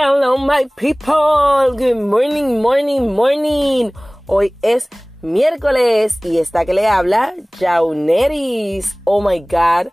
Hello, my people. Good morning, morning, morning. Hoy es miércoles y está que le habla Jauneris. Oh my God.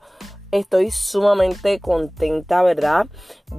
Estoy sumamente contenta, ¿verdad?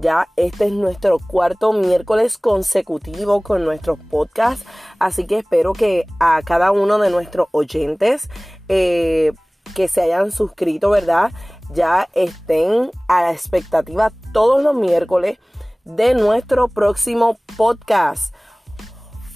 Ya este es nuestro cuarto miércoles consecutivo con nuestros podcasts. Así que espero que a cada uno de nuestros oyentes eh, que se hayan suscrito, ¿verdad? Ya estén a la expectativa todos los miércoles de nuestro próximo podcast.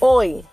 Hoy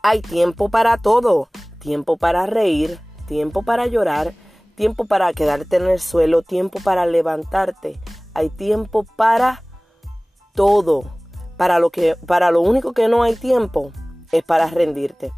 hay tiempo para todo, tiempo para reír, tiempo para llorar, tiempo para quedarte en el suelo, tiempo para levantarte. Hay tiempo para todo. Para lo que para lo único que no hay tiempo es para rendirte.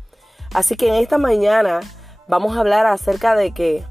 Así que en esta mañana vamos a hablar acerca de que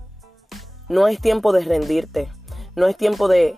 no es tiempo de rendirte. No es tiempo de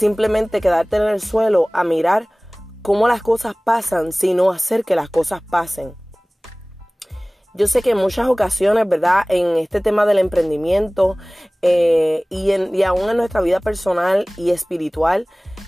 simplemente quedarte en el suelo a mirar cómo las cosas pasan, sino hacer que las cosas pasen. Yo sé que en muchas ocasiones, ¿verdad? En este tema del emprendimiento eh, y, en, y aún en nuestra vida personal y espiritual,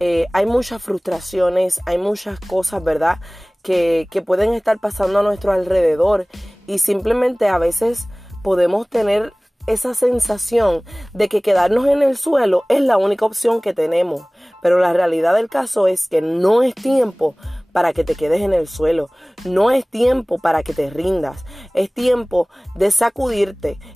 eh, hay muchas frustraciones, hay muchas cosas, ¿verdad? Que, que pueden estar pasando a nuestro alrededor y simplemente a veces podemos tener esa sensación de que quedarnos en el suelo es la única opción que tenemos. Pero la realidad del caso es que no es tiempo para que te quedes en el suelo. No es tiempo para que te rindas. Es tiempo de sacudirte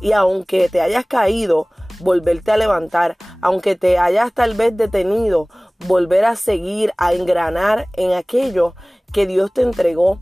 y aunque te hayas caído, volverte a levantar. Aunque te hayas tal vez detenido, volver a seguir, a engranar en aquello que Dios te entregó.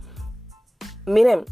Miren,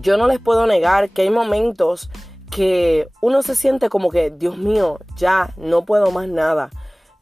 yo no les puedo negar que hay momentos que uno se siente como que, Dios mío, ya no puedo más nada.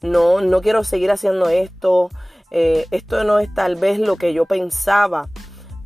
No, no quiero seguir haciendo esto. Eh, esto no es tal vez lo que yo pensaba.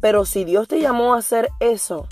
Pero si Dios te llamó a hacer eso,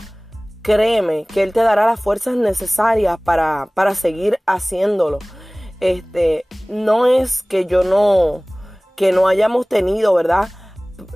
créeme que Él te dará las fuerzas necesarias para, para seguir haciéndolo. Este, no es que yo no, que no hayamos tenido, ¿verdad?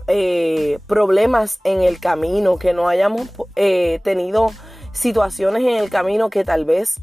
Eh, problemas en el camino, que no hayamos eh, tenido situaciones en el camino que tal vez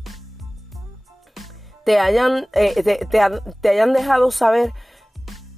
te hayan, eh, te, hayan dejado saber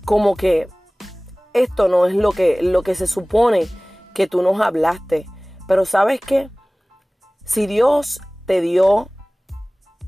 como que esto no es lo que, lo que se supone que tú nos hablaste. Pero sabes qué? Si Dios te dio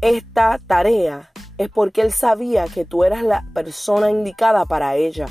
esta tarea, es porque Él sabía que tú eras la persona indicada para ella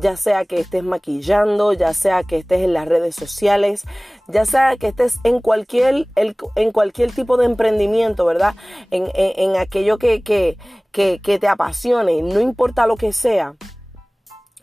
ya sea que estés maquillando, ya sea que estés en las redes sociales, ya sea que estés en cualquier, en cualquier tipo de emprendimiento, ¿verdad? En, aquello que, que, que te apasione, no importa lo que sea.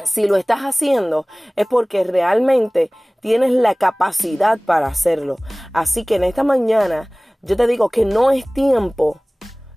Si lo estás haciendo es porque realmente tienes la capacidad para hacerlo. Así que en esta mañana yo te digo que no es tiempo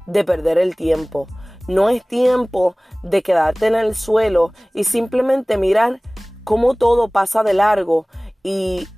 de perder el tiempo. No es tiempo de quedarte en el suelo y simplemente mirar cómo todo pasa de largo y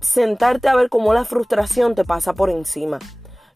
sentarte a ver cómo la frustración te pasa por encima.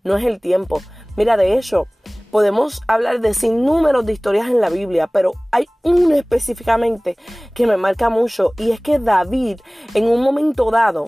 No es el tiempo. Mira, de hecho, podemos hablar de sin números de historias en la Biblia, pero hay una específicamente que me marca mucho y es que David en un momento dado,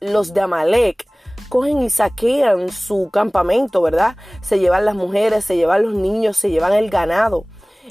los de Amalek cogen y saquean su campamento, ¿verdad? Se llevan las mujeres, se llevan los niños, se llevan el ganado.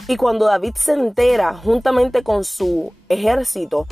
Y cuando David se entera, juntamente con su ejército,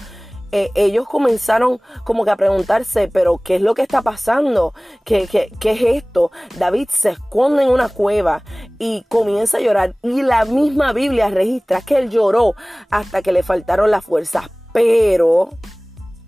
eh, ellos comenzaron como que a preguntarse, pero ¿qué es lo que está pasando? ¿Qué, ¿Qué, qué, es esto? David se esconde en una cueva y comienza a llorar. Y la misma Biblia registra que él lloró hasta que le faltaron las fuerzas. Pero,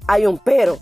hay un pero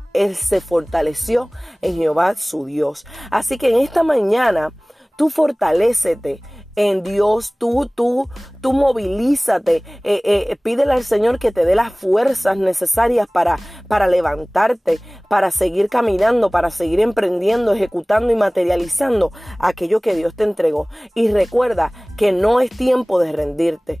él se fortaleció en Jehová su Dios. Así que en esta mañana tú fortalécete en Dios, tú, tú, tú movilízate, eh, eh, pídele al Señor que te dé las fuerzas necesarias para, para levantarte, para seguir caminando, para seguir emprendiendo, ejecutando y materializando aquello que Dios te entregó. Y recuerda que no es tiempo de rendirte.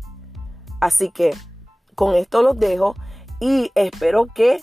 Así que con esto los dejo y espero que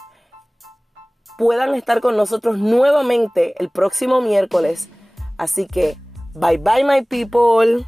puedan estar con nosotros nuevamente el próximo miércoles. Así que, bye bye my people.